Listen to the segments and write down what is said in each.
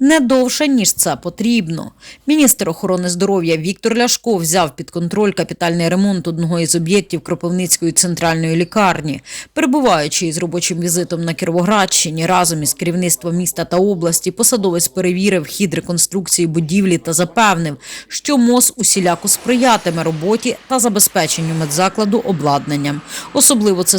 не довше, ніж це потрібно. Міністр охорони здоров'я Віктор Ляшко взяв під контроль капітальний ремонт одного із об'єктів Кропивницької центральної лікарні. Перебуваючи із робочим візитом на Кіровоградщині разом із керівництвом міста та області, посадовець перевірив хід реконструкції будівлі та запевнив, що МОЗ усіляко сприятиме роботі та забезпеченню медзакладу обладнанням. Особливо це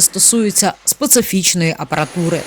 стосується специфічної апаратури.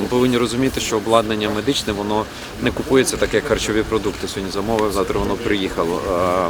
Ми повинні розуміти, що обладнання медичне воно не купується так, як харчові продукти. Сьогодні замовив, завтра воно приїхало.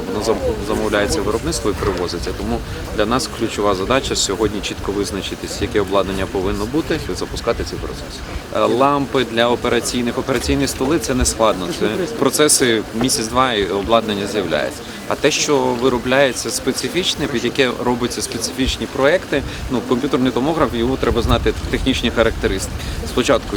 Воно замовляється виробництво і привозиться. Тому для нас ключова задача сьогодні чітко визначитись, яке обладнання повинно бути, і запускати цей процес. Е, Лампи для операційних, операційні столи це не складно. Це процеси місяць-два і обладнання з'являється. А те, що виробляється специфічне, під яке робляться специфічні проекти, ну комп'ютерний томограф, його треба знати технічні характеристики. Спочатку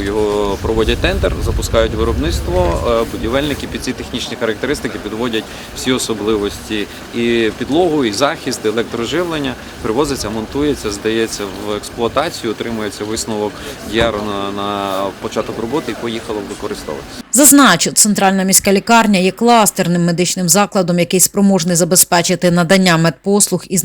його проводять тендер, запускають виробництво, е, будівельники під ці технічні характеристики підводять всі особливості і підлогу, і захист, і електроживлення, привозиться, монтується, здається в експлуатацію, отримується висновок на, на початок роботи і поїхало використовуватися. Зазначу, центральна міська лікарня є кластерним медичним закладом, який спроможний забезпечити надання медпослуг із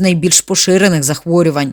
найбільш поширених захворювань.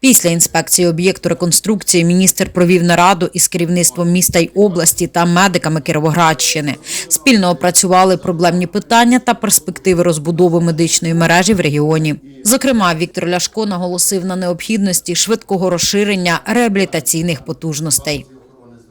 Після інспекції об'єкту реконструкції міністр провів нараду із керівництвом міста й області та медиками Кіровоградщини. Спільно опрацювали проблемні питання та перспективи розбудови медичної мережі в регіоні. Зокрема, Віктор Ляшко наголосив на необхідності швидкого розширення реабілітаційних потужностей.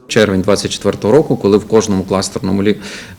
Червень 2024 року, коли в кожному кластерному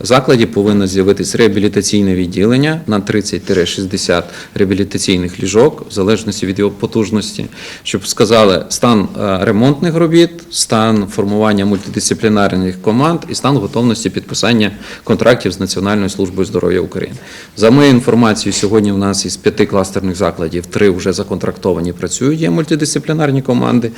закладі повинно з'явитись реабілітаційне відділення на 30-60 реабілітаційних ліжок, в залежності від його потужності, щоб сказали стан е, ремонтних робіт, стан формування мультидисциплінарних команд і стан готовності підписання контрактів з Національною службою здоров'я України. За моєю інформацією, сьогодні в нас із п'яти кластерних закладів три вже законтрактовані працюють. Є мультидисциплінарні команди.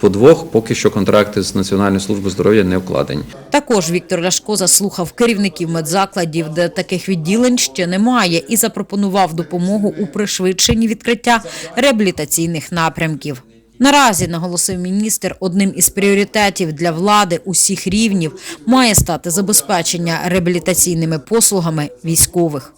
По двох поки що контракти з Національною службою здоров'я не вкладені. Також Віктор Ляшко заслухав керівників медзакладів, де таких відділень ще немає, і запропонував допомогу у пришвидшенні відкриття реабілітаційних напрямків. Наразі, наголосив міністр, одним із пріоритетів для влади усіх рівнів має стати забезпечення реабілітаційними послугами військових.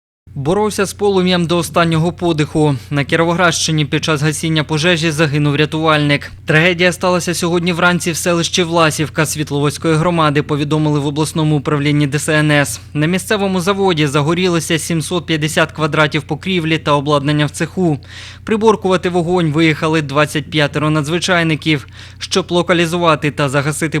Боровся з полум'ям до останнього подиху. На Кіровоградщині під час гасіння пожежі загинув рятувальник. Трагедія сталася сьогодні вранці в селищі Власівка Світловодської громади, повідомили в обласному управлінні ДСНС. На місцевому заводі загорілося 750 квадратів покрівлі та обладнання в цеху. Приборкувати вогонь виїхали 25 надзвичайників. Щоб локалізувати та загасити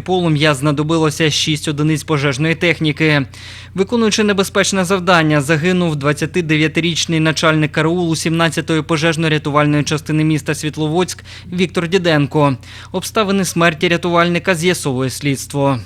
полум'я, знадобилося 6 одиниць пожежної техніки. Виконуючи небезпечне завдання, загинув 29-річний начальник караулу 17-ї пожежно-рятувальної частини міста Світловодськ Віктор Діденко. Обставини смерті рятувальника з'ясовує слідство.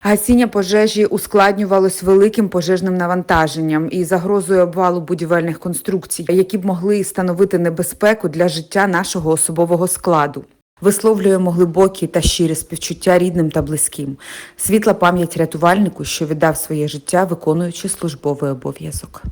Гасіння пожежі ускладнювалось великим пожежним навантаженням і загрозою обвалу будівельних конструкцій, які б могли становити небезпеку для життя нашого особового складу. Висловлюємо глибокі та щирі співчуття рідним та близьким. Світла пам'ять рятувальнику, що віддав своє життя, виконуючи службовий обов'язок.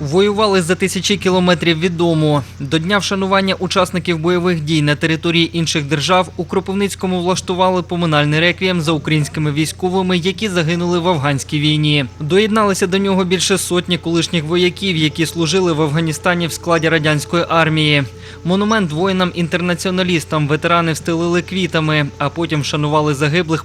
Воювали за тисячі кілометрів від дому. До дня вшанування учасників бойових дій на території інших держав у Кропивницькому влаштували поминальний реквієм за українськими військовими, які загинули в афганській війні. Доєдналися до нього більше сотні колишніх вояків, які служили в Афганістані в складі радянської армії. Монумент воїнам-інтернаціоналістам ветерани встелили квітами, а потім вшанували загиблих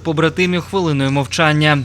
побратимів хвилиною мовчання.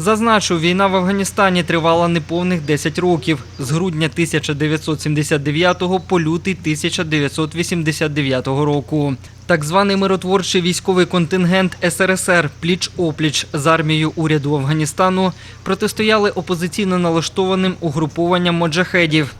Зазначу, війна в Афганістані тривала неповних 10 років з грудня 1979 по лютий 1989 року. Так званий миротворчий військовий контингент СРСР пліч-опліч з армією уряду Афганістану протистояли опозиційно налаштованим угрупованням моджахедів.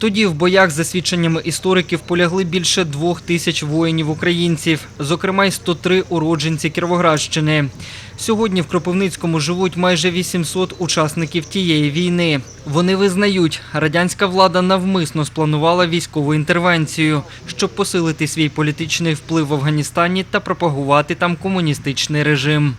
Тоді в боях, за свідченнями істориків, полягли більше двох тисяч воїнів-українців, зокрема й 103 уродженці Кіровоградщини. Сьогодні в Кропивницькому живуть майже 800 учасників тієї війни. Вони визнають, радянська влада навмисно спланувала військову інтервенцію, щоб посилити свій політичний вплив в Афганістані та пропагувати там комуністичний режим.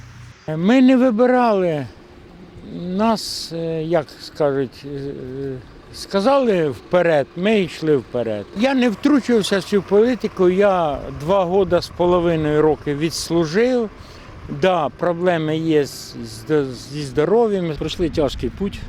Ми не вибирали нас, е, як скажуть, е, Сказали вперед, ми йшли вперед. Я не втручувався в цю політику. Я два роки з половиною роки відслужив. Да, проблеми є зі здоров'ям. Пройшли тяжкий путь,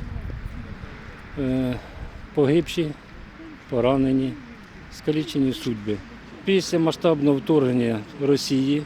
е, погибші, поранені, скалічені судьби. Після масштабного вторгнення Росії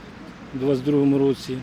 у 22-му році е,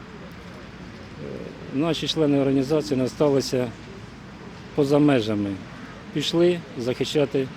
наші члени організації насталися поза межами. Пішли захищати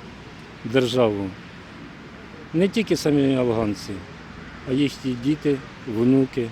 державу. Не тільки самі афганці, а їхні діти, внуки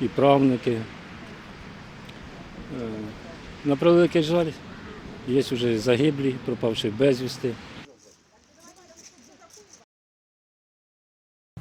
і правнуки. Е, На превеликий жаль, є вже загиблі, пропавши безвісти.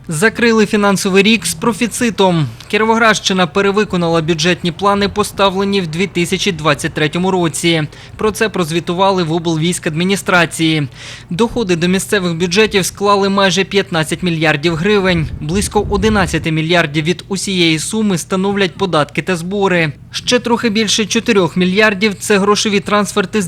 Закрили фінансовий рік з профіцитом. Кіровоградщина перевиконала бюджетні плани, поставлені в 2023 році. Про це прозвітували в облвійськадміністрації. Доходи до місцевих бюджетів склали майже 15 мільярдів гривень. Близько 11 мільярдів від усієї суми становлять податки та збори. Ще трохи більше 4 мільярдів – це грошові трансферти з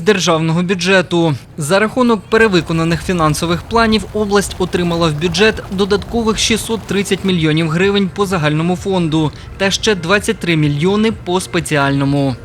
державного бюджету. За рахунок перевиконаних фінансових планів область отримала в бюджет додаткових 630 мільйонів гривень по загальному фонду та ще 23 мільйони по спеціальному.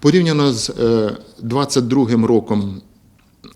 Порівняно з 2022 роком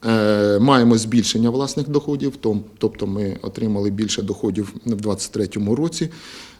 е, маємо збільшення власних доходів, тобто ми отримали більше доходів в 2023 році.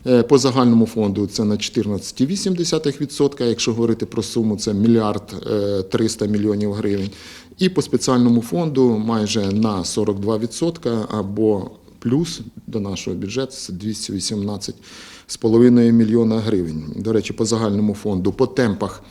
Е, По загальному фонду це на 14,8%, якщо говорити про суму, це мільярд е, 300 мільйонів гривень. І по спеціальному фонду майже на 42% або плюс до нашого бюджету це 218,5 мільйона гривень. До речі, по загальному фонду, по темпах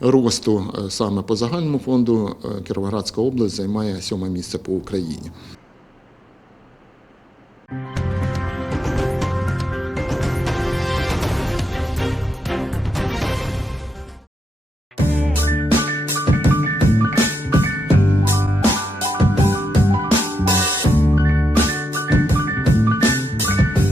росту е, саме по загальному фонду е, Кіровоградська область займає сьоме місце по Україні.